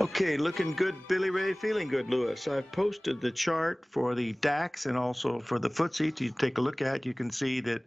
Okay, looking good, Billy Ray. Feeling good, Lewis. I've posted the chart for the DAX and also for the FTSE to take a look at. You can see that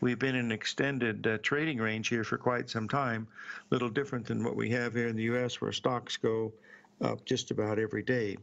we've been in an extended uh, trading range here for quite some time. A little different than what we have here in the U.S., where stocks go up just about every day.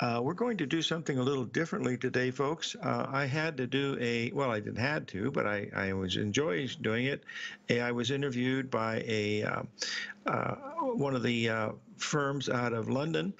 Uh, we're going to do something a little differently today, folks. Uh, I had to do a, well, I didn't had to, but I, I was enjoying doing it. I was interviewed by a uh, uh one of the uh, firms out of London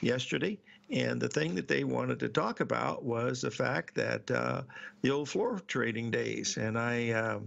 yesterday. And the thing that they wanted to talk about was the fact that uh, the old floor trading days, and I, uh,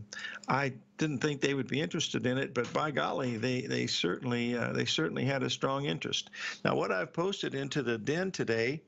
I didn't think they would be interested in it, but by golly, they they certainly uh, they certainly had a strong interest. Now, what I've posted into the den today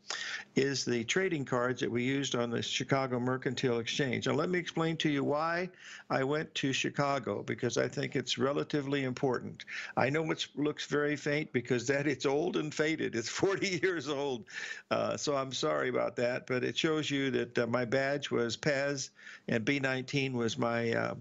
is the trading cards that we used on the Chicago Mercantile Exchange. Now, let me explain to you why I went to Chicago because I think it's relatively important. I know it looks very faint because that it's old and faded. It's 40 years old, uh, so I'm sorry about that, but it shows you that uh, my badge was PEZ and B19 was my uh,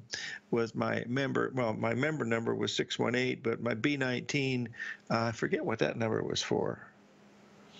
was my member. Well, my member number was 618, but my B19, uh, I forget what that number was for.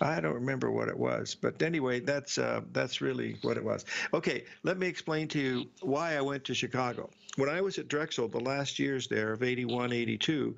I don't remember what it was, but anyway, that's uh, that's really what it was. Okay, let me explain to you why I went to Chicago. When I was at Drexel, the last years there of 81, 82,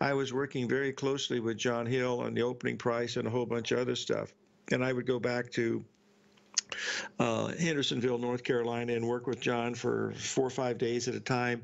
I was working very closely with John Hill on the opening price and a whole bunch of other stuff. And I would go back to uh, Hendersonville, North Carolina, and worked with John for four or five days at a time.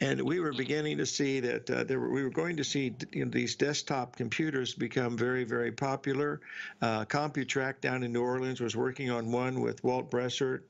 And we were beginning to see that uh, there were, we were going to see you know, these desktop computers become very, very popular. Uh, CompuTrac down in New Orleans was working on one with Walt Bressert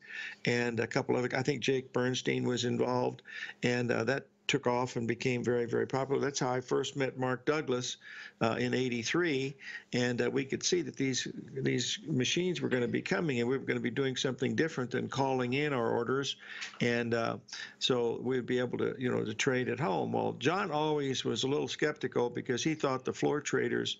and a couple of, I think Jake Bernstein was involved, and uh, that took off and became very, very popular. That's how I first met Mark Douglas uh, in '83, and uh, we could see that these these machines were going to be coming, and we were going to be doing something different than calling in our orders, and uh, so we'd be able to, you know, to trade at home. Well, John always was a little skeptical because he thought the floor traders,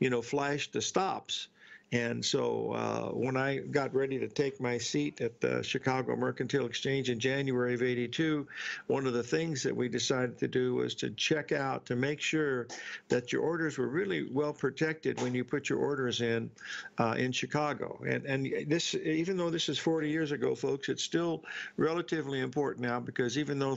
you know, flashed the stops and so uh, when I got ready to take my seat at the Chicago Mercantile Exchange in January of 82, one of the things that we decided to do was to check out to make sure that your orders were really well protected when you put your orders in uh, in Chicago. And, and this, even though this is 40 years ago, folks, it's still relatively important now because even though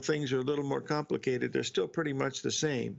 things are a little more complicated, they're still pretty much the same.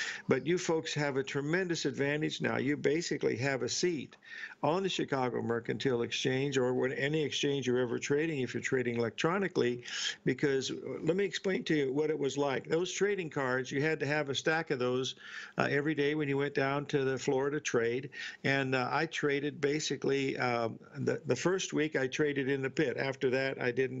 But you folks have a tremendous advantage now. You basically have a seat on the Chicago Mercantile Exchange or when any exchange you're ever trading if you're trading electronically because uh, let me explain to you what it was like. Those trading cards, you had to have a stack of those uh, every day when you went down to the to trade. And uh, I traded basically um, the, the first week I traded in the pit. After that, I didn't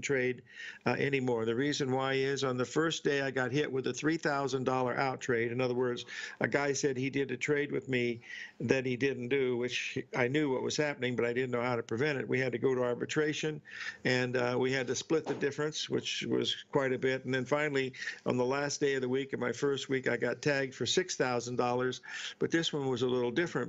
trade uh, anymore. The reason why is on the first day I got hit with a $3,000 out trade. In other words, a guy said he did a trade with me that he didn't do, which I knew what was happening, but I didn't know how to prevent it. We had to go to arbitration, and uh, we had to split the difference, which was quite a bit. And then finally, on the last day of the week, of my first week, I got tagged for six thousand dollars. But this one was a little different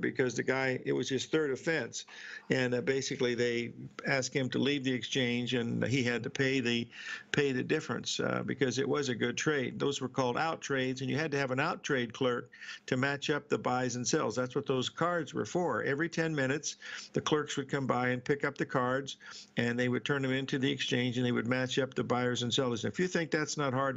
because the guy, it was his third offense, and uh, basically they asked him to leave the exchange, and he had to pay the pay the difference uh, because it was a good trade. Those were called out trades, and you had to have an out trade clerk to match up the buys and sells. That's what those cards were for. Every 10 minutes, the clerks would come by and pick up the cards and they would turn them into the exchange and they would match up the buyers and sellers. And if you think that's not hard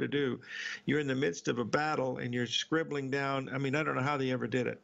to do, you're in the midst of a battle and you're scribbling down. I mean, I don't know how they ever did it.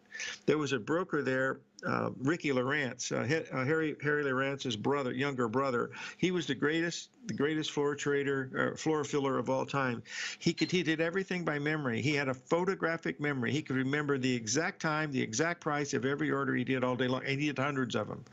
There was a broker there uh, Ricky Lowrance, uh, uh, Harry Harry Lowrance's brother, younger brother. He was the greatest the greatest floor trader, uh, floor filler of all time. He could he did everything by memory. He had a photographic memory. He could remember the exact time, the exact price of every order he did all day long, and he did hundreds of them.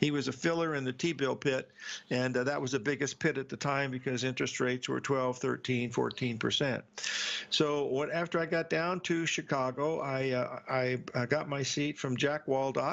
He was a filler in the T-bill pit, and uh, that was the biggest pit at the time because interest rates were 12, 13, 14 percent. So what, after I got down to Chicago, I, uh, I I got my seat from Jack Waldock.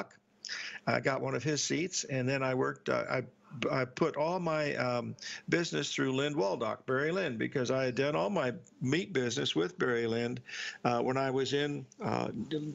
I got one of his seats, and then I worked. Uh, I I put all my um, business through Lind Waldock, Barry Lind, because I had done all my meat business with Barry Lind uh, when I was in uh,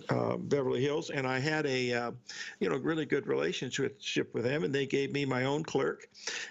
uh, Beverly Hills, and I had a uh, you know really good relationship with them, and they gave me my own clerk,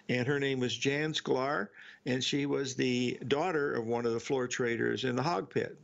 and her name was Jan Sklar, and she was the daughter of one of the floor traders in the hog pit.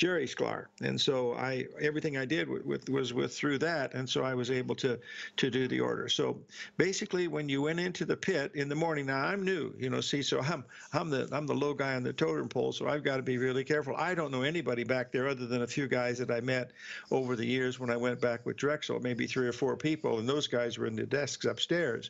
Jerry Sklar. And so I everything I did with, with, was with through that, and so I was able to to do the order. So basically, when you went into the pit in the morning, now I'm new, you know. See, so I'm I'm the I'm the low guy on the totem pole, so I've got to be really careful. I don't know anybody back there other than a few guys that I met over the years when I went back with Drexel, maybe three or four people, and those guys were in the desks upstairs.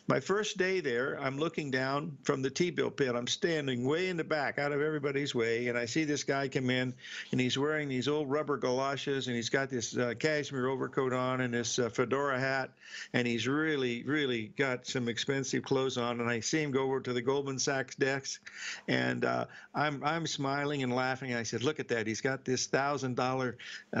My first day there, I'm looking down from the T-bill pit. I'm standing way in the back, out of everybody's way, and I see this guy come in and he's wearing these old rubber galoshes, and he's got this uh, cashmere overcoat on and this uh, fedora hat, and he's really, really got some expensive clothes on. And I see him go over to the Goldman Sachs desk, and uh, I'm I'm smiling and laughing. I said, "Look at that! He's got this thousand dollar uh,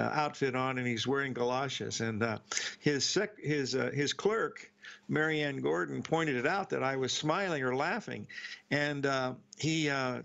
outfit on, and he's wearing galoshes." And uh, his sec- his uh, his clerk. Marianne Gordon pointed it out that I was smiling or laughing, and uh, he uh,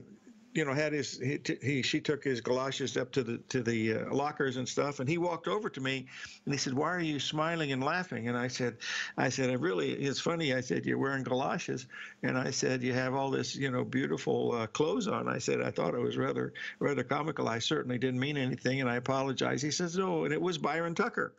you know, had his he, he, she took his galoshes up to the to the uh, lockers and stuff, and he walked over to me, and he said, "Why are you smiling and laughing?" And I said, "I said, it really, it's funny." I said, "You're wearing galoshes," and I said, "You have all this, you know, beautiful uh, clothes on." I said, "I thought it was rather rather comical. I certainly didn't mean anything, and I apologize." He says, "No," and it was Byron Tucker.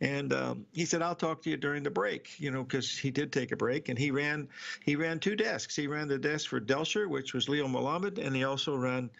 And um, he said, "I'll talk to you during the break," you know, because he did take a break, and he ran he ran two desks. He ran the desk for Dellsher, which was Leo Melamed, and he also ran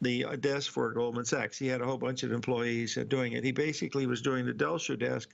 the uh, desk for Goldman Sachs. He had a whole bunch of employees doing it. He basically was doing the Dellsher desk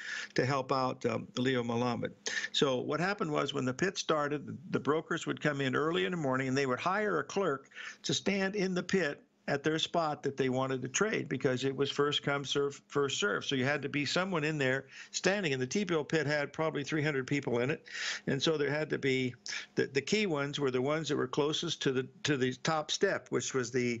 to help out um, Leo Melamed. So what happened was when the pit started, the brokers would come in early in the morning and they would hire a clerk to stand in the pit at their spot that they wanted to trade because it was first come serve first serve. So you had to be someone in there standing and the t-bill pit had probably 300 people in it. And so there had to be the, the key ones were the ones that were closest to the to the top step which was the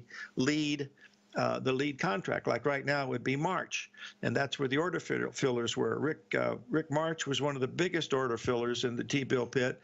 lead uh, the lead contract. Like right now would be March, and that's where the order fillers were. Rick uh, Rick March was one of the biggest order fillers in the T-bill pit,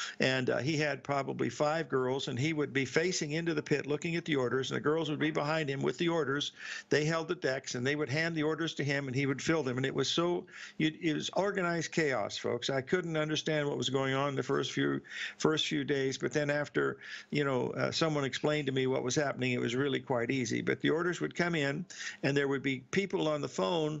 and uh, he had probably five girls, and he would be facing into the pit looking at the orders, and the girls would be behind him with the orders. They held the decks, and they would hand the orders to him, and he would fill them. And it was so it was organized chaos, folks. I couldn't understand what was going on the first few first few days, but then after you know uh, someone explained to me what was happening, it was really quite easy. But the would come in, and there would be people on the phone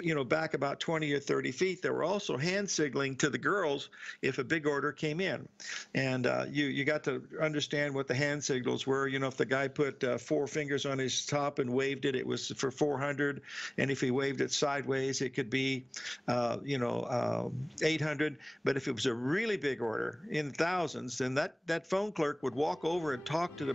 you know, back about 20 or 30 feet. They were also hand signaling to the girls if a big order came in. And uh, you, you got to understand what the hand signals were. You know, if the guy put uh, four fingers on his top and waved it, it was for 400. And if he waved it sideways, it could be, uh, you know, uh, 800. But if it was a really big order in thousands, then that, that phone clerk would walk over and talk to the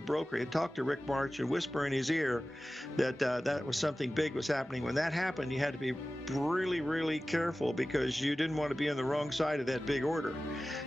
broker. He'd talk to Rick March and whisper in his ear that uh, that was something big was happening. When that happened, you had to be really, really careful because you didn't want to be on the wrong side of that big order.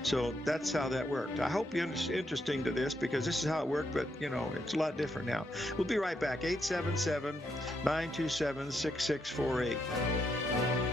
So that's how that worked. I hope you're interesting to this because this is how it worked, but you know, it's a lot different now. We'll be right back. 877 927 6648.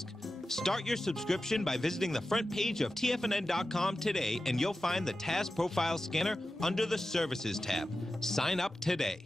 Start your subscription by visiting the front page of TFNN.com today, and you'll find the TAS Profile Scanner under the Services tab. Sign up today.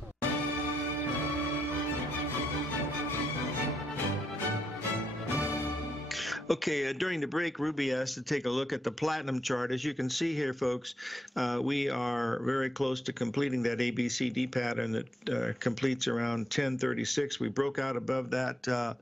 Okay, uh, during the break, Ruby asked to take a look at the platinum chart. As you can see here, folks, uh, we are very close to completing that ABCD pattern that uh, completes around 1036. We broke out above that uh,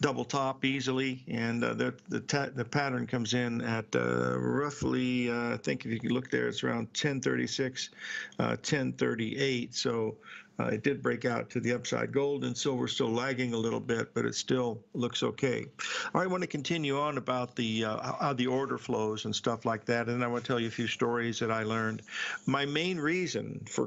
double top easily, and uh, the the, the pattern comes in at uh, roughly, I think if you look there, it's around 1036, 1038. So uh, it did break out to the upside. Gold and silver still lagging a little bit, but it still looks okay. I want to continue on about the uh, how the order flows and stuff like that, and I want to tell you a few stories that I learned. My main reason for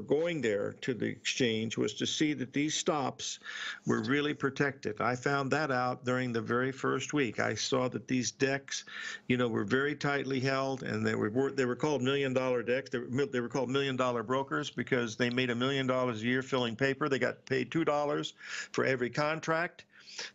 going there to the exchange was to see that these stops were really protected. I found that out during the very first week. I saw that these decks, you know, were very tightly held, and they were they were called million dollar decks. They were, they were called million dollar brokers because they made a million dollars a year filling paper. They got paid $2 for every contract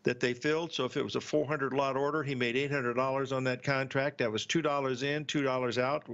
that they filled. So if it was a 400 lot order, he made $800 on that contract. That was $2 in, $2 out.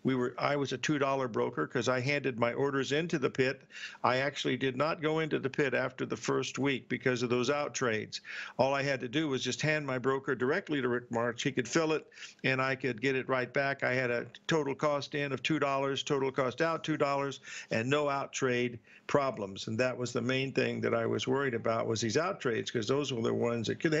We were I was a $2 broker because I handed my orders into the pit. I actually did not go into the pit after the first week because of those out trades. All I had to do was just hand my broker directly to Rick March. He could fill it and I could get it right back. I had a total cost in of $2, total cost out $2 and no out trade problems. And that was the main thing that I was worried about was these out trades because those were the ones that could have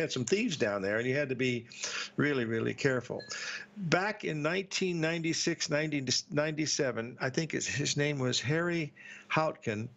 had some thieves down there and you had to be really, really careful. Back in 1996, 97, I think his name was Harry Houtkin,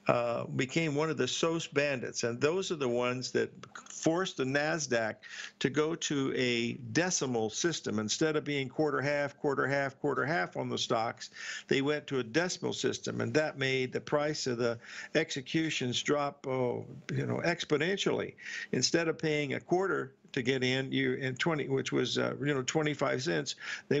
uh, became one of the SOES bandits. And those are the ones that forced the NASDAQ to go to a decimal system. Instead of being quarter half, quarter half, quarter half on the stocks, they went to a decimal system. And that made the price of the executions drop, oh, you know, exponentially. Instead of paying a quarter to get in, you in 20, which was uh, you know 25 cents, they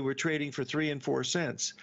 were trading for three and four cents,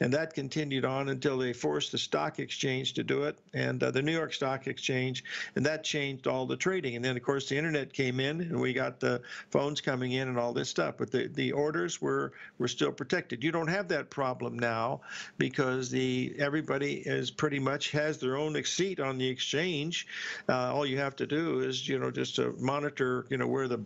and that continued on until they forced the stock exchange to do it, and uh, the New York Stock Exchange, and that changed all the trading. And then of course the internet came in, and we got the phones coming in and all this stuff. But the the orders were were still protected. You don't have that problem now because the everybody is pretty much has their own seat on the exchange. Uh, all you have to do is you know just to monitor you know where the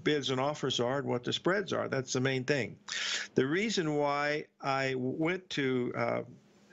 bids and offers are and what the spreads are. That's the main thing. The reason why I went to uh,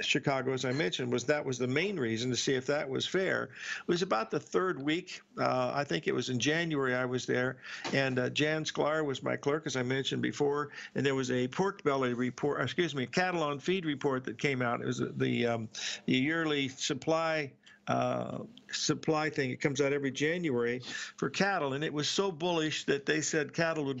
Chicago, as I mentioned, was that was the main reason to see if that was fair. It was about the third week. Uh, I think it was in January I was there, and uh, Jan Sklar was my clerk, as I mentioned before, and there was a pork belly report, excuse me, a cattle on feed report that came out. It was the um, the yearly supply uh, supply thing. It comes out every January for cattle, and it was so bullish that they said cattle would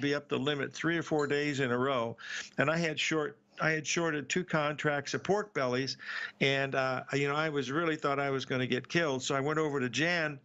be up the limit three or four days in a row. And I had short I had shorted two contracts of pork bellies, and uh, you know I was really thought I was going to get killed. So I went over to Jan,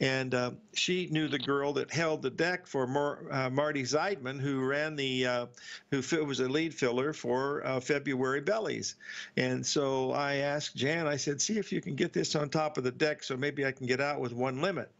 and uh, she knew the girl that held the deck for Mar- uh, Marty Zeidman, who ran the uh, who was a lead filler for uh, February bellies. And so I asked Jan. I said, "See if you can get this on top of the deck, so maybe I can get out with one limit."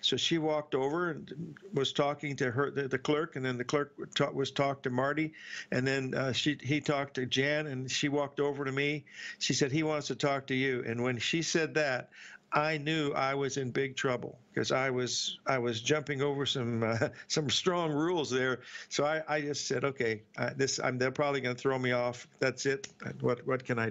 So she walked over and was talking to her, the, the clerk, and then the clerk ta- was talked to Marty, and then uh, she he talked to Jan, and she walked over to me. She said he wants to talk to you, and when she said that, I knew I was in big trouble because I was I was jumping over some uh, some strong rules there. So I, I just said, okay, uh, this I'm, they're probably going to throw me off. That's it. What what can I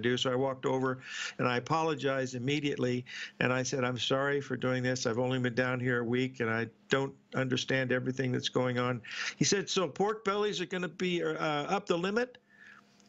do? So I walked over and I apologized immediately and I said, I'm sorry for doing this. I've only been down here a week and I don't understand everything that's going on. He said, so pork bellies are going to be uh, up the limit.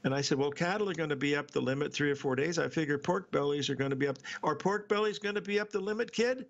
And I said, well, cattle are going to be up the limit three or four days. I figure pork bellies are going to be up. Are pork bellies going to be up the limit, kid?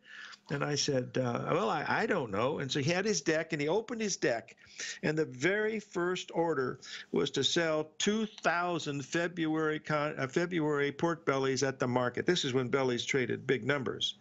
And I said, uh, well, I, I don't know. And so he had his deck and he opened his deck. And the very first order was to sell 2,000 February, con- uh, February pork bellies at the market. This is when bellies traded big numbers.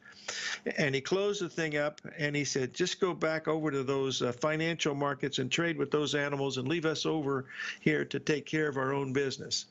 And he closed the thing up and he said, just go back over to those uh, financial markets and trade with those animals and leave us over here to take care of our own business.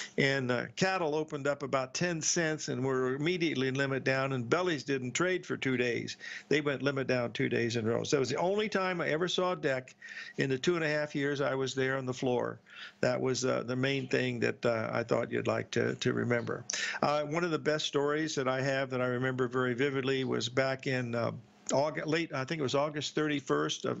And uh, cattle opened up about 10 cents and were immediately limit down, and bellies didn't trade for two days. They went limit down two days in a row. So that was the only time I ever saw a deck in the two and a half years I was there on the floor. That was uh, the main thing that uh, I thought you'd like to, to remember. Uh, one of the best stories that I have that I remember very vividly was back in uh, August, late, I think it was August 31st of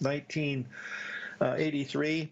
1983 uh,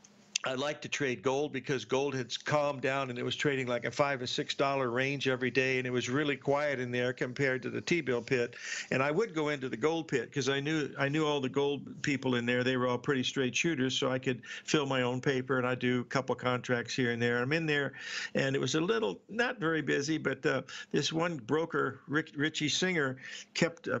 I like to trade gold because gold had calmed down and it was trading like a five or six dollar range every day, and it was really quiet in there compared to the T-bill pit. And I would go into the gold pit because I knew I knew all the gold people in there. They were all pretty straight shooters, so I could fill my own paper and I do a couple contracts here and there. I'm in there, and it was a little not very busy, but uh, this one broker, Rick, Richie Singer, kept uh,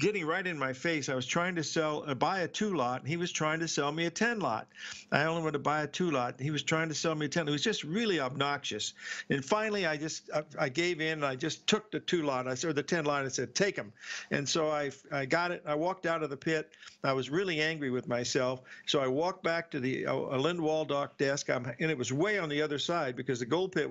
getting right in my face. I was trying to sell uh, buy a two lot, and he was trying to sell me a ten lot. I only wanted to buy a two two lot. He was trying to sell me a 10. It was just really obnoxious. And finally, I just I, I gave in and I just took the two lot. I said, the 10 lot. I said, take them. And so I, I got it. I walked out of the pit. I was really angry with myself. So I walked back to the uh, Lind Waldock desk. I'm, and it was way on the other side because the gold pit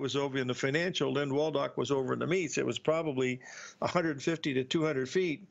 was over in the financial. Lind Waldock was over in the meats. It was probably 150 to 200 feet.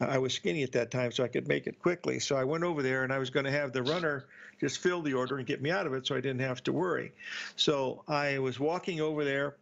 I was skinny at that time, so I could make it quickly. So I went over there and I was going to have the runner just fill the order and get me out of it so I didn't have to worry. So I was walking over there.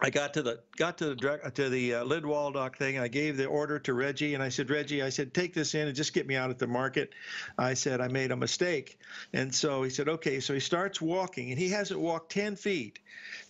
I got to the got to the to the uh, Lind Waldock thing. I gave the order to Reggie, and I said, Reggie, I said, take this in and just get me out at the market. I said I made a mistake, and so he said, okay. So he starts walking, and he hasn't walked ten feet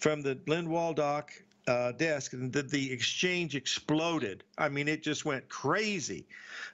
from the Lind Waldock uh, desk, and the, the exchange exploded. I mean, it just went crazy.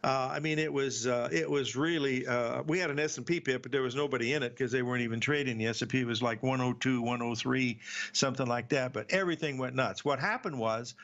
Uh, I mean, it was uh, it was really. Uh, we had an S and P pit, but there was nobody in it because they weren't even trading. The S and P was like 102, 103, something like that. But everything went nuts. What happened was,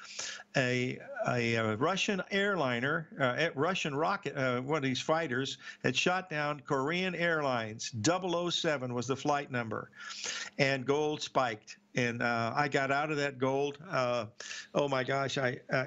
a a, a Russian airliner, uh, Russian rocket, uh, one of these fighters had shot down Korean Airlines. 007 was the flight number, and gold spiked and uh, I got out of that gold. Uh, oh my gosh, I, uh,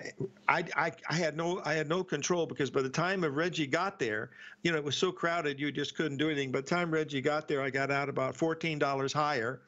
I, I, I had no, I had no control because by the time of Reggie got there, you know, it was so crowded you just couldn't do anything. By the time Reggie got there, I got out about fourteen dollars higher,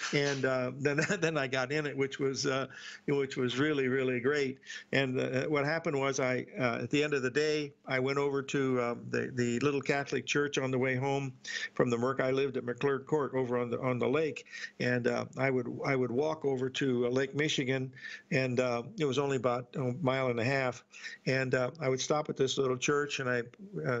and uh, then then I got in it, which was uh, which was really really great. And uh, what happened was I at the end of the day I went over to um, the the little Catholic church on the way home from the Merc. I lived at McClurg Court over on the on the lake, and I would I would walk over to uh, Lake Michigan, and uh, it was only about a mile and a half, and uh, I would stop at this little church and I uh,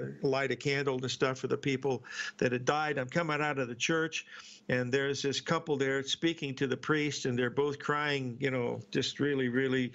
light a candle and stuff for the people that had died. I'm coming out of the church, and there's this couple there speaking to the priest, and they're both crying, you know, just really, really,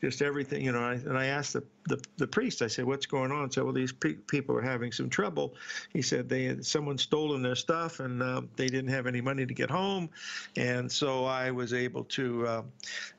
just everything, you know. And I asked the the, the priest, I said, what's going on? So, well, these pe- people are having some trouble. He said they had someone stolen their stuff and uh, they didn't have any money to get home, and so I was able to uh,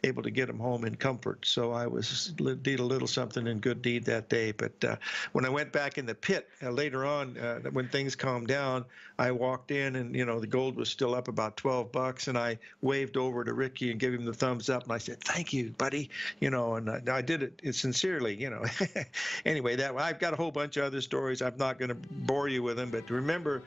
able to get them home in comfort. So I was did a little something in good deed that day. But uh, when I went back in the pit uh, later on, uh, when things calmed down, I walked in and you know the gold was still up about 12 bucks, and I waved over to Ricky and gave him the thumbs up, and I said, "Thank you, buddy," you know, and I, I did it sincerely, you know anyway, that I've got a whole bunch of other stories. I'm not going to bore you with them, but remember,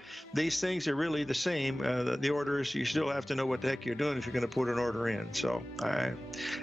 these things are really the same. Uh, the, the, orders, you still have to know what the heck you're doing if you're going to put an order in. So, all right,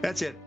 that's it.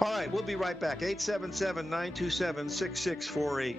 All right, we'll be right back. 877 927 6648.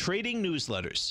Trading Newsletters.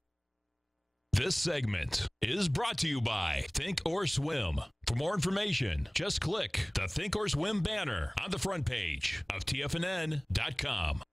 This segment is brought to you by Think or Swim. For more information, just click the Think or Swim banner on the front page of TFNN.com.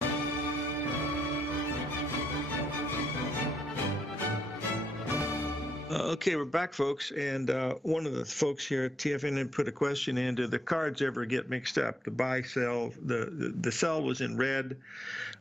Uh, okay, we're back, folks. And uh, one of the folks here at TFN put a question in: Do the cards ever get mixed up? The buy sell, the the, the sell was in red,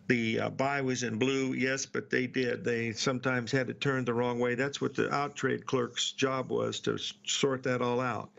the uh, buy was in blue. Yes, but they did. They sometimes had it turned the wrong way. That's what the out trade clerk's job was to sort that all out.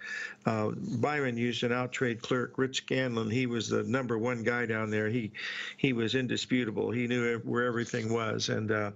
Uh, Byron used an out trade clerk, Rich Scanlon. He was the number one guy down there. He he was indisputable. He knew where everything was, and uh,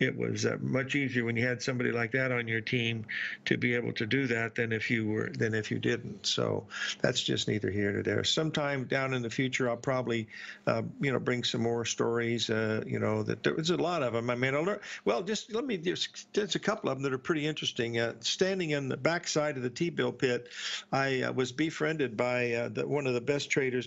it was uh, much easier when you had somebody like that on your team to be able to do that than if you were than if you didn't. So that's just neither here nor there. Sometime down in the future, I'll probably uh, you know bring some more stories. Uh, you know that there there's a lot of them. I mean, I'll learn, well, just let me just there's a couple of them that are pretty interesting. Uh, standing in the backside of the T-bill pit. I uh, was befriended by uh, the, one of the best traders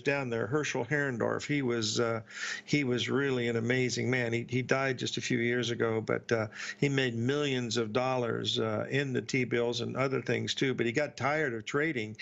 down there, Herschel Herendorf. He was uh, he was really an amazing man. He, he died just a few years ago, but uh, he made millions of dollars uh, in the T-bills and other things too. But he got tired of trading,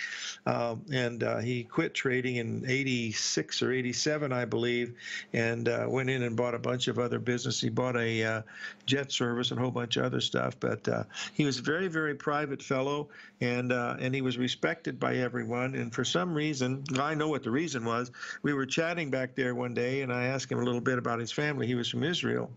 um, and uh, he quit trading in '86 or '87, I believe, and went in and bought a bunch of other business. He bought a uh, jet service and a whole bunch of other stuff. But uh, he was a very very private fellow, and uh, and he was respected by everyone. And for some reason, I know what the reason was. We were chatting back there one day, and I asked him a little bit about his family. He was from Israel,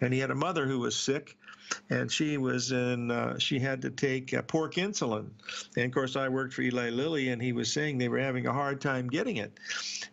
and he had a mother who was sick and she was in uh, she had to take uh, pork insulin. And of course i worked for eli lilly and he was saying they were having a hard time getting it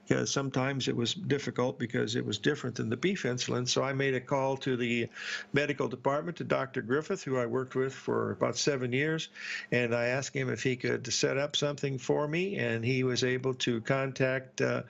because sometimes it was difficult because it was different than the beef insulin. So i made a call to the medical department to dr griffith who i worked with for about seven years and i asked him if he could set up something for me and he was able to contact uh,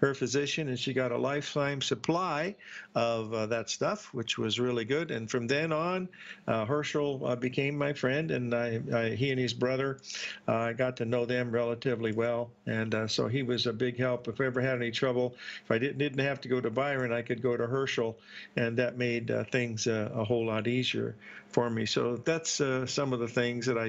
her physician and she got a lifetime supply of uh, that stuff which was really good. And from then on uh, Herschel uh, became my friend, and I, I, he and his brother, uh, I got to know them relatively well, and uh, so he was a big help. If I ever had any trouble, if I didn't didn't have to go to Byron, I could go to Herschel, and that made uh, things a whole lot easier for me. So that's uh, some of the things that I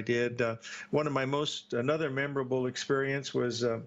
did. Uh, one of my most another memorable experience was uh,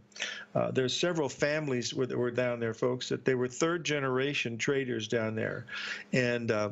there's several families that were down there, folks. That they were third generation traders down there, and for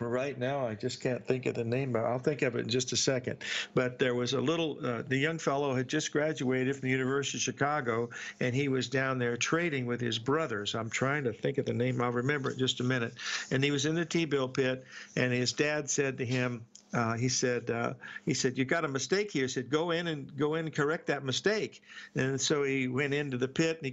right now, I just can't think of the name. But I'll think of it in just a second. But there was a little, uh, the young fellow had just graduated from the University of Chicago, and he was down there trading with his brothers. I'm trying to think of the name. I'll remember it in just a minute. And he was in the T-bill pit, and his dad said to him, uh, he said, uh, he said, you got a mistake here. He said, go in and go in and correct that mistake. And so he went into the pit and he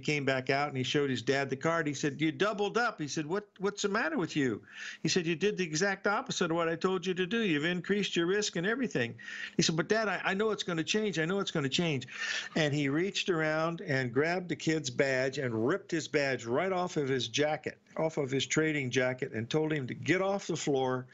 came back out and he showed his dad the card. He said, you doubled up. He said, what, what's the matter with you? He said, you did the exact opposite of what I told you to do. You've increased your risk and everything. He said, but dad, I, I know it's going to change. I know it's going to change. And he reached around and grabbed the kid's badge and ripped his badge right off of his jacket off of his trading jacket and told him to get off the floor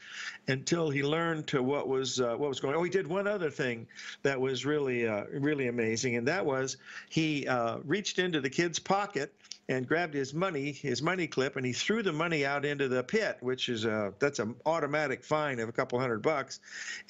until he learned to what was uh, what was going on. Oh, he did one other thing that was really uh, really amazing, and that was he uh, reached into the kid's pocket and grabbed his money, his money clip, and he threw the money out into the pit, which is a that's an automatic fine of a couple hundred bucks.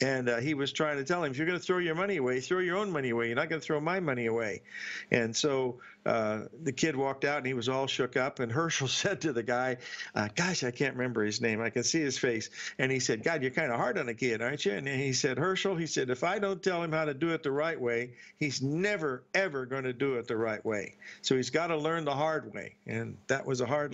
And uh, he was trying to tell him, if you're going to throw your money away, throw your own money away. You're not going to throw my money away. And so uh, the kid walked out and he was all shook up. And Herschel said to the guy, uh, Gosh, I can't remember his name. I can see his face. And he said, God, you're kind of hard on a kid, aren't you? And he said, Herschel, he said, if I don't tell him how to do it the right way, he's never, ever going to do it the right way. So he's got to learn the hard way. And that was a hard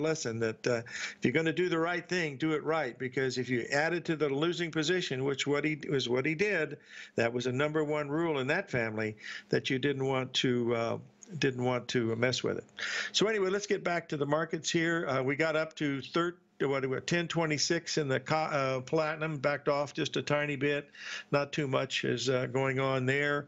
lesson that uh, if you're going to do the right thing, do it right. Because if you added to the losing position, which what he was what he did, that was a number one rule in that family that you didn't want to uh, didn't want to mess with it. So anyway, let's get back to the markets here. Uh, we got up to 13 what 1026 in the uh, platinum backed off just a tiny bit. Not too much is uh, going on there.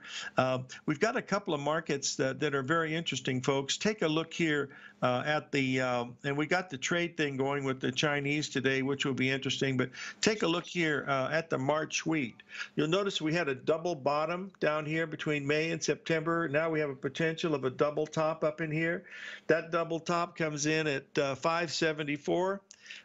Uh, we've got a couple of markets that, that are very interesting folks. Take a look here uh, at the um, and we got the trade thing going with the Chinese today which will be interesting but take a look here uh, at the March wheat. You'll notice we had a double bottom down here between May and September. Now we have a potential of a double top up in here. That double top comes in at uh, 574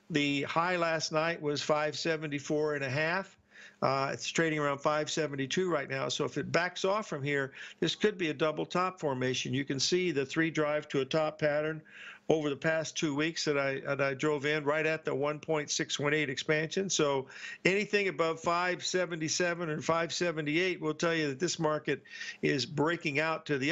the high last night was 574 and a half. Uh, it's trading around 572 right now. So if it backs off from here, this could be a double top formation. You can see the three drive to a top pattern over the past two weeks that I that I drove in, right at the 1.618 expansion. So anything above 577 or 578 will tell you that this market is breaking out to the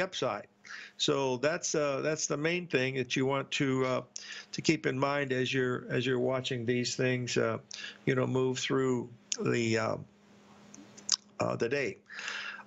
upside. So that's uh, that's the main thing that you want to uh, to keep in mind as you're as you're watching these things, uh, you know, move through the uh, uh, the day.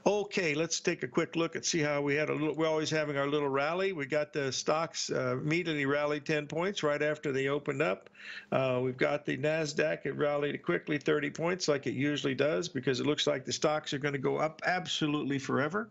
Okay, let's take a quick look and see how we had a little. We're always having our little rally. We got the stocks uh, immediately rallied 10 points right after they opened up. Uh, we've got the Nasdaq. It rallied quickly 30 points like it usually does because it looks like the stocks are going to go up absolutely forever.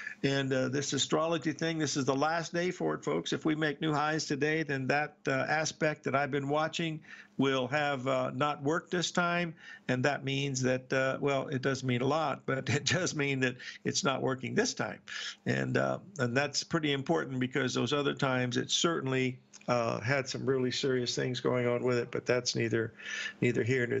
And uh, this astrology thing, this is the last day for it, folks. If we make new highs today, then that uh, aspect that I've been watching will have uh, not worked this time. And that means that, uh, well, it does mean a lot, but it does mean that it's not working this time. And, uh, and that's pretty important because those other times it certainly uh, had some really serious things going on with it, but that's neither neither here nor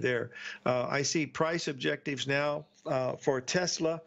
there. Uh, I see price objectives now uh, for Tesla,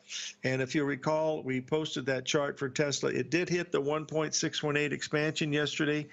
and if you recall, we posted that chart for Tesla. It did hit the 1.618 expansion yesterday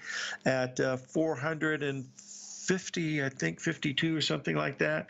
at uh, 400 and 50, I think 52 or something like that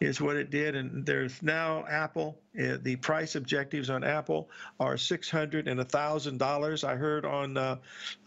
is what it did. And there's now Apple. Uh, the price objectives on Apple are 600 and $1,000. I heard on uh,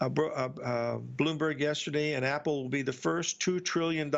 uh, uh, Bloomberg yesterday, and Apple will be the first $2 trillion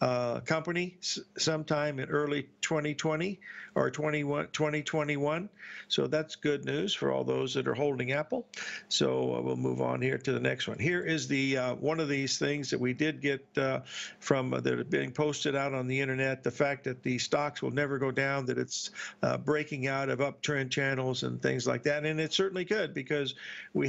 uh, company sometime in early 2020 or 2021. So that's good news for all those that are holding Apple. So uh, we'll move on here to the next one. Here is the uh, one of these things that we did get uh, from uh, that are being posted out on the internet. The fact that the stocks will never go down, that it's uh, breaking out of uptrend channels and things like that, and it certainly could because we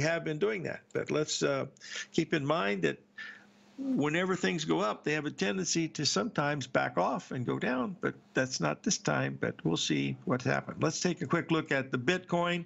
have been doing that. But let's keep in mind that whenever things go up, they have a tendency to sometimes back off and go down, but that's not this time, but we'll see what happened. Let's take a quick look at the Bitcoin.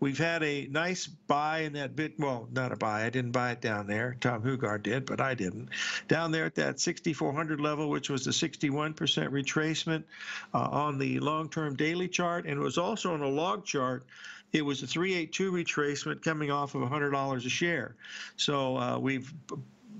We've had a nice buy in that bit, well, not a buy, I didn't buy it down there. Tom Hugard did, but I didn't. Down there at that 6,400 level, which was a 61% retracement uh, on the long-term daily chart, and it was also on a log chart it was a 382 retracement coming off of $100 a share. So uh, we've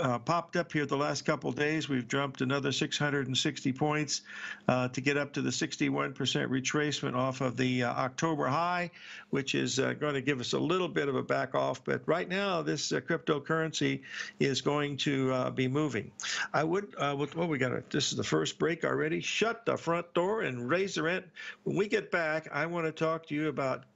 uh, popped up here the last couple days. We've jumped another 660 points uh, to get up to the 61% retracement off of the uh, October high, which is uh, going to give us a little bit of a back off. But right now, this uh, cryptocurrency is going to uh, be moving. I would, with, well, we got this is the first break already. Shut the front door and raise the rent. When we get back, I want to talk to you about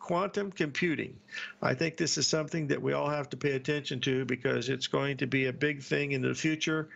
quantum computing. I think this is something that we all have to pay attention to because it's going to be a big thing in the future.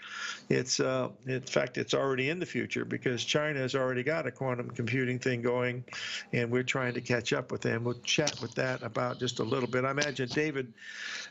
It's, uh, in fact, it's already in the future because China has already got a quantum computing thing going, and we're trying to catch up with them. We'll chat with that about just a little bit. I imagine David,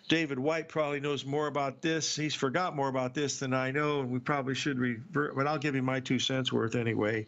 David White probably knows more about this. He's forgot more about this than I know, and we probably should revert. But I'll give you my two cents worth anyway,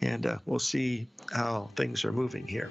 and uh, we'll see how things are moving here.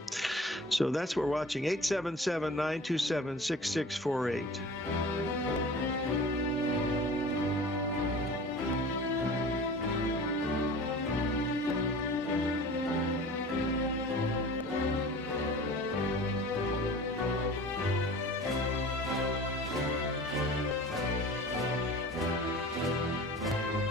So that's we're watching 877 927 6648.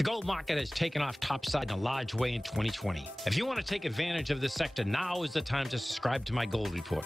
The gold market has taken off topside in a large way in 2020. If you want to take advantage of this sector, now is the time to subscribe to my gold report.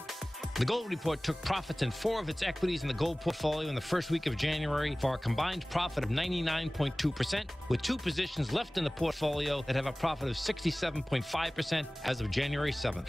The Gold Report took profits in four of its equities in the gold portfolio in the first week of January for a combined profit of 99.2%, with two positions left in the portfolio that have a profit of 67.5% as of January 7th.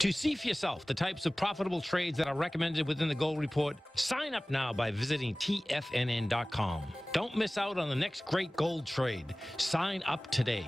To see for yourself the types of profitable trades that are recommended within the Gold Report, sign up now by visiting TFNN.com. Don't miss out on the next great gold trade. Sign up today.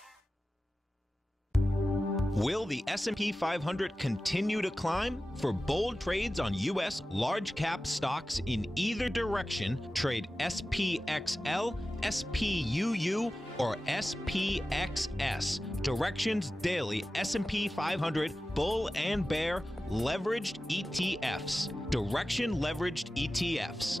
Will the S&P 500 continue to climb? For bold trades on US large cap stocks in either direction, trade SPXL, SPUU, or SPXS. Directions Daily S&P 500 Bull and Bear Leveraged ETFs. Direxion leveraged ETFs.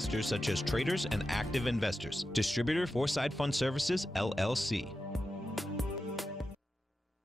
such as traders and active investors. Distributor Foreside Fund Services, LLC.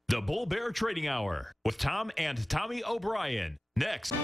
The Bull Bear Trading Hour with Tom and Tommy O'Brien. Next.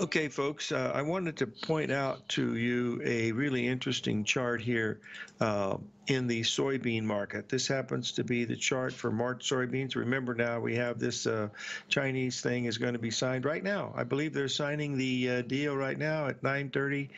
Okay, folks, uh, I wanted to point out to you a really interesting chart here uh, in the soybean market. This happens to be the chart for March soybeans. Remember now, we have this uh, Chinese thing is going to be signed right now. I believe they're signing the uh, deal right now at 9:30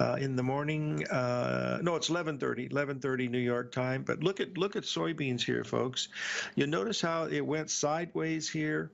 uh, in the morning. Uh, no, it's 11:30, 11:30 New York time. But look at look at soybeans here, folks. You notice how it went sideways here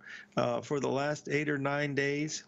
for the last eight or nine days.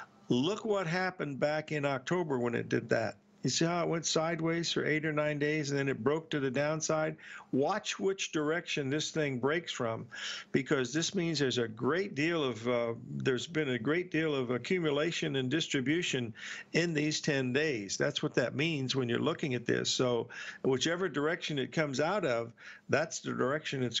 Look what happened back in October when it did that. You see how it went sideways for eight or nine days and then it broke to the downside? Watch which direction this thing breaks from because this means there's a great deal of, uh, there's been a great deal of accumulation and distribution in these 10 days. That's what that means when you're looking at this. So, whichever direction it comes out of, that's the direction it's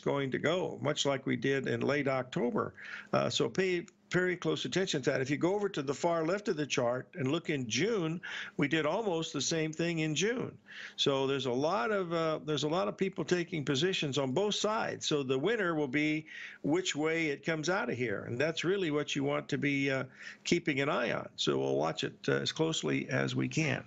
going to go, much like we did in late October. Uh, so, pay very close attention to that. If you go over to the far left of the chart and look in June, we did almost the same thing in June. So there's a lot of uh, there's a lot of people taking positions on both sides. So the winner will be which way it comes out of here, and that's really what you want to be uh, keeping an eye on. So we'll watch it uh, as closely as we can.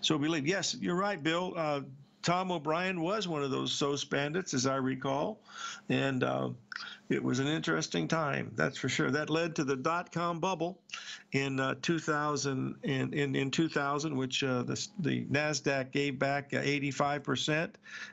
So believe yes, you're right, Bill. Uh, Tom O'Brien was one of those SOES bandits, as I recall, and uh, it was an interesting time, that's for sure. That led to the dot com bubble in uh, 2000, in, in, in 2000, which uh, the, the NASDAQ gave back 85%.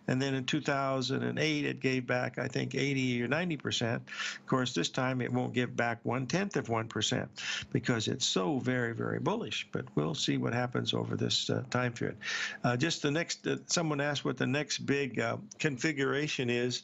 And then in 2008, it gave back, I think, 80 or 90%. Of course, this time it won't give back one tenth of 1% because it's so very, very bullish. But we'll see what happens over this uh, time period. Uh, just the next, uh, someone asked what the next big uh, configuration is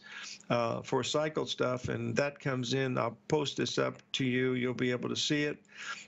Uh, for cycle stuff. And that comes in. I'll post this up to you. You'll be able to see it.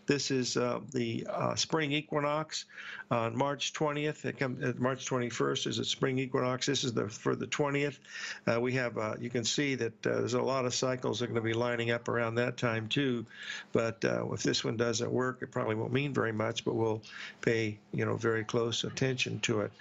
This is uh, the uh, spring equinox on March 20th. It comes uh, March 21st is a spring equinox. This is the for the 20th. Uh, we have uh, you can see that there's a lot of cycles that are going to be lining up around that time too. But if this one doesn't work, it probably won't mean very much. But we'll pay you know very close attention to it.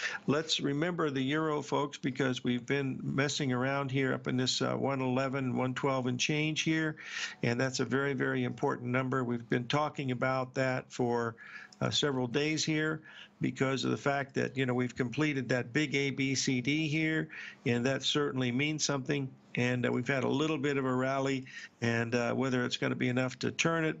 Let's remember the euro, folks, because we've been messing around here up in this 111, 112 and change here, and that's a very very important number. We've been talking about that for uh, several days here, because of the fact that, you know, we've completed that big ABCD here, and that certainly means something and uh, we've had a little bit of a rally, and uh, whether it's going to be enough to turn it,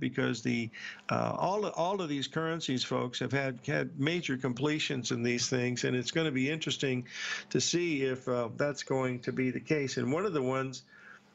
because the uh, all all of these currencies, folks, have had had major completions in these things, and it's going to be interesting to see if uh, that's going to be the case. And one of the ones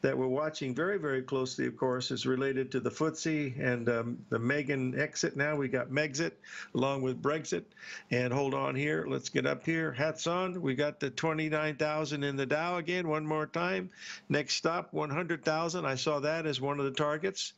that we're watching very, very closely, of course, is related to the FTSE and um, the Megan exit. Now we got Megxit along with Brexit. And hold on here. Let's get up here. Hats on. We got the 29,000 in the Dow again, one more time. Next stop, 100,000. I saw that as one of the targets.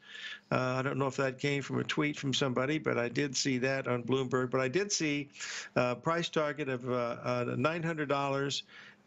Uh, I don't know if that came from a tweet from somebody, but I did see that on Bloomberg. But I did see a price target of uh, uh, $900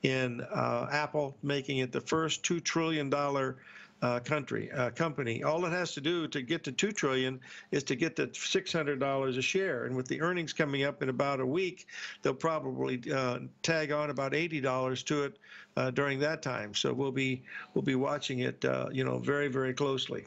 in uh, Apple, making it the first $2 trillion uh, country uh, company. All it has to do to get to two trillion is to get to six hundred dollars a share. And with the earnings coming up in about a week, they'll probably uh, tag on about eighty dollars to it uh, during that time. So we'll be we'll be watching it, uh, you know, very very closely.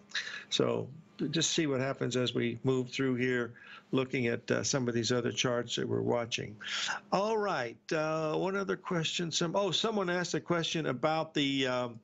So just see what happens as we move through here looking at uh, some of these other charts that we're watching. All right, uh, one other question. Some oh, someone asked a question about the um,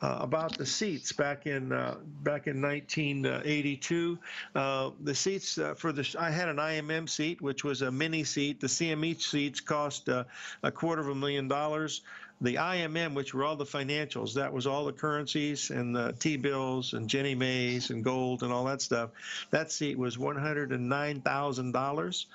uh, about the seats back in uh, back in 1982. Uh, the seats for the I had an IMM seat, which was a mini seat. The CME seats cost a quarter of a million dollars the IMM, which were all the financials, that was all the currencies and the T-bills and Ginnie Maes and gold and all that stuff. That seat was $109,000.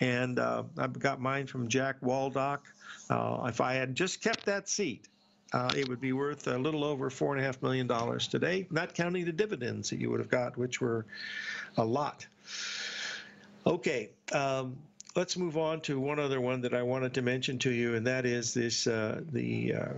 And uh, I got mine from Jack Waldock. Uh, if I had just kept that seat, uh, it would be worth a little over four and a half million dollars today, not counting the dividends that you would have got, which were a lot. Okay, um, let's move on to one other one that I wanted to mention to you, and that is this uh, the. Uh,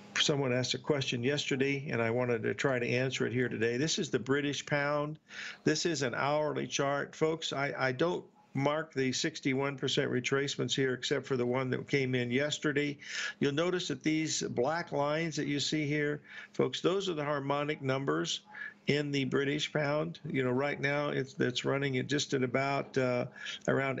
someone asked a question yesterday, and I wanted to try to answer it here today. This is the British pound. This is an hourly chart, folks. I, I don't mark the 61% retracements here except for the one that came in yesterday. You'll notice that these black lines that you see here, folks, those are the harmonic numbers in the British pound. You know, right now it's it's running at just at about uh, around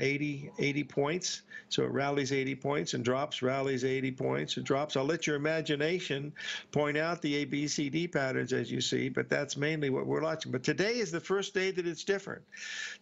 80 80 points. So it rallies 80 points and drops, rallies 80 points and drops. I'll let your imagination point out the ABCD patterns as you see, but that's mainly what we're watching. But today is the first day that it's different.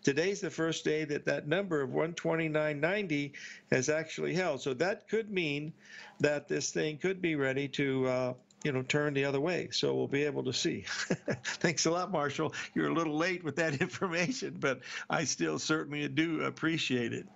Today's the first day that that number of 129.90 has actually held. So that could mean that this thing could be ready to uh, you know, turn the other way. So we'll be able to see. Thanks a lot, Marshall. You're a little late with that information, but I still certainly do appreciate it.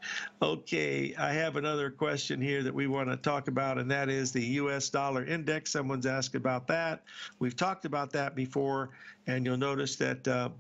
Okay, I have another question here that we want to talk about, and that is the U.S. dollar index. Someone's asked about that. We've talked about that before, and you'll notice that uh,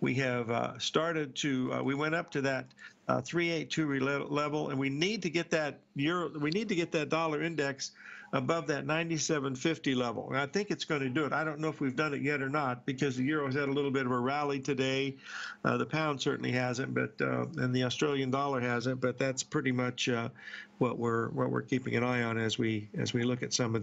we have uh, started to, uh, we went up to that uh, 382 level, and we need to get that euro, we need to get that dollar index above that 97.50 level. And I think it's going to do it. I don't know if we've done it yet or not because the euro has had a little bit of a rally today. Uh, the pound certainly hasn't, but uh, and the Australian dollar hasn't. But that's pretty much uh, what we're what we're keeping an eye on as we as we look at some of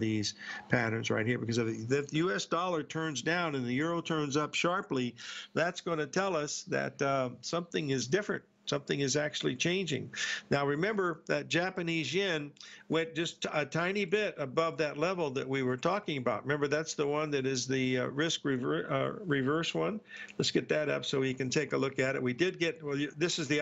these patterns right here. Because if the U.S. dollar turns down and the euro turns up sharply, that's going to tell us that uh, something is different Something is actually changing. Now, remember that Japanese yen went just a tiny bit above that level that we were talking about. Remember, that's the one that is the uh, risk rever uh, reverse one. Let's get that up so we can take a look at it. We did get, well, this is the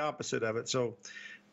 opposite of it. So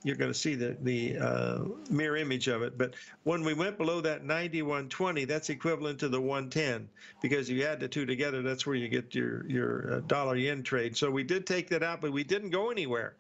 you're going to see the, the uh, mirror image of it. But when we went below that 9120, that's equivalent to the 110 because you add the two together, that's where you get your, your uh, dollar yen trade. So we did take that out, but we didn't go anywhere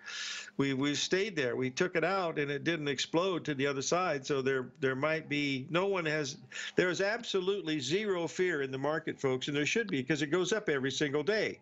we we stayed there. We took it out and it didn't explode to the other side. So there there might be no one has there is absolutely zero fear in the market, folks, and there should be because it goes up every single day.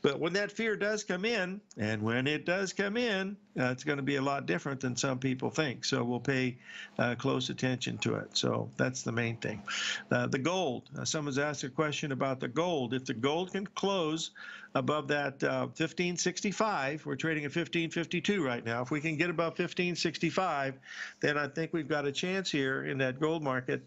But when that fear does come in, and when it does come in, uh, it's going to be a lot different than some people think. So we'll pay uh, close attention to it. So that's the main thing. Uh, the gold. Uh, someone's asked a question about the gold. If the gold can close above that uh, 1565. We're trading at 1552 right now. If we can get above 1565, then I think we've got a chance here in that gold market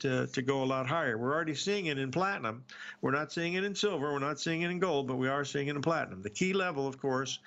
to, to go a lot higher. We're already seeing it in platinum. We're not seeing it in silver. We're not seeing it in gold, but we are seeing it in platinum. The key level, of course,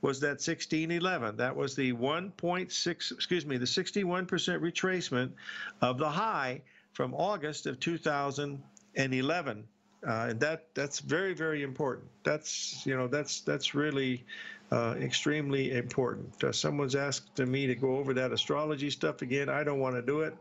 was that 1611. That was the 1.6 excuse me, the 61% retracement of the high from August of 2011. Uh, and that that's very very important. That's you know that's that's really uh, extremely important. Uh, someone's asked me to go over that astrology stuff again. I don't want to do it.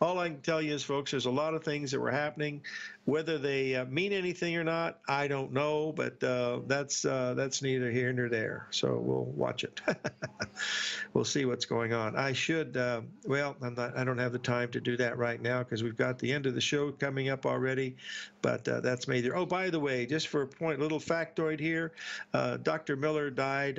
All I can tell you is, folks, there's a lot of things that were happening. Whether they uh, mean anything or not, I don't know, but uh, that's uh, that's neither here nor there. So we'll watch it. we'll see what's going on. I should, uh, well, I'm not, I don't have the time to do that right now because we've got the end of the show coming up already, but uh, that's major. Oh, by the way, just for a point, little factoid here, uh, Dr. Miller died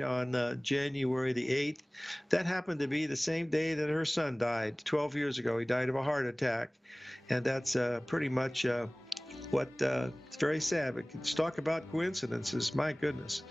on January the 8th. That happened to be the same day that her son died 12 years ago. He died of a heart attack, and that's pretty much what uh, it's very sad. But let's talk about coincidences. My goodness,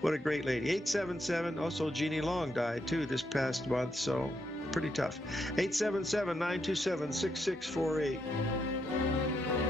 what a great lady. 877. Also, Jeanne Long died too this past month, so pretty tough. 877 927 6648.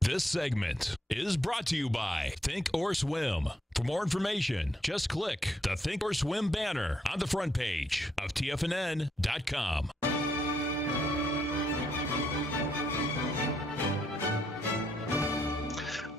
This segment is brought to you by Think or Swim. For more information, just click the Think or Swim banner on the front page of TFNN.com.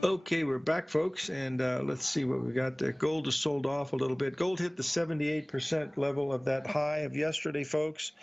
Okay, we're back, folks, and uh, let's see what we got there. Gold is sold off a little bit. Gold hit the 78% level of that high of yesterday, folks,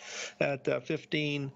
at uh, 15.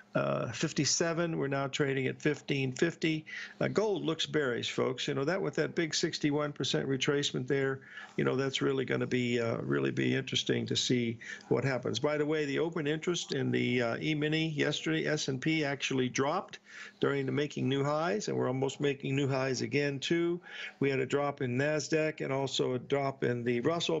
Uh, 57. We're now trading at 1550. Uh, gold looks bearish, folks. You know that with that big 61% retracement there, you know that's really going to be uh, really be interesting to see what happens. By the way, the open interest in the uh, E-mini yesterday, S&P actually dropped during the making new highs, and we're almost making new highs again too. We had a drop in Nasdaq and also a drop in the Russell,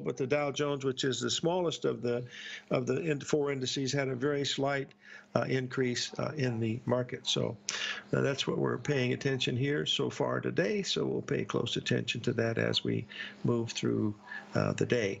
but the Dow Jones, which is the smallest of the of the four indices, had a very slight increase uh, in the market. So uh, that's what we're paying attention here so far today. So we'll pay close attention to that as we move through uh, the day.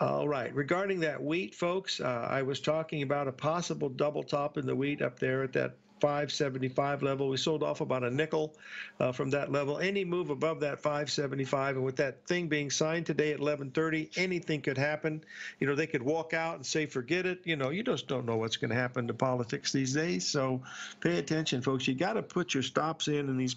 All right, regarding that wheat, folks, uh, I was talking about a possible double top in the wheat up there at that 575 level. We sold off about a nickel uh, from that level. Any move above that 575, and with that thing being signed today at 11:30, anything could happen. You know, they could walk out and say, "Forget it." You know, you just don't know what's going to happen to politics these days. So, pay attention, folks. You got to put your stops in in these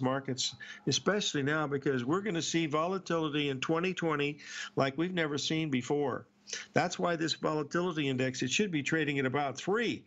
markets, especially now because we're going to see volatility in 2020 like we've never seen before. That's why this volatility index, it should be trading at about three,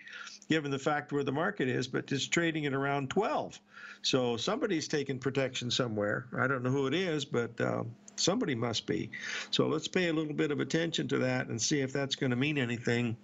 given the fact where the market is, but it's trading at around 12. So somebody's taking protection somewhere. I don't know who it is, but uh, somebody must be. So let's pay a little bit of attention to that and see if that's going to mean anything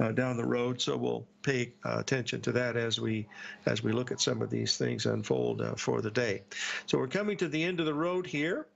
uh, down the road. So we'll pay uh, attention to that as we as we look at some of these things unfold uh, for the day. So we're coming to the end of the road here,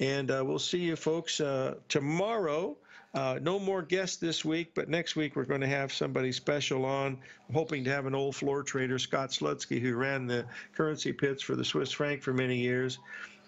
and uh, we'll see you folks uh, tomorrow. Uh, no more guests this week, but next week we're going to have somebody special on. I'm hoping to have an old floor trader, Scott Slutsky, who ran the currency pits for the Swiss franc for many years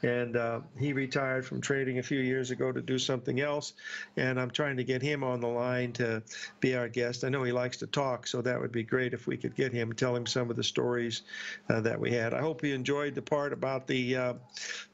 and uh, he retired from trading a few years ago to do something else. And I'm trying to get him on the line to be our guest. I know he likes to talk, so that would be great if we could get him, tell him some of the stories uh, that we had. I hope you enjoyed the part about the uh,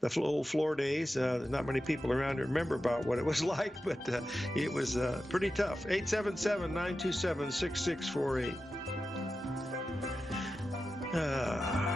the old floor days. Uh, not many people around to remember about what it was like, but uh, it was uh, pretty tough. 877 927 6648.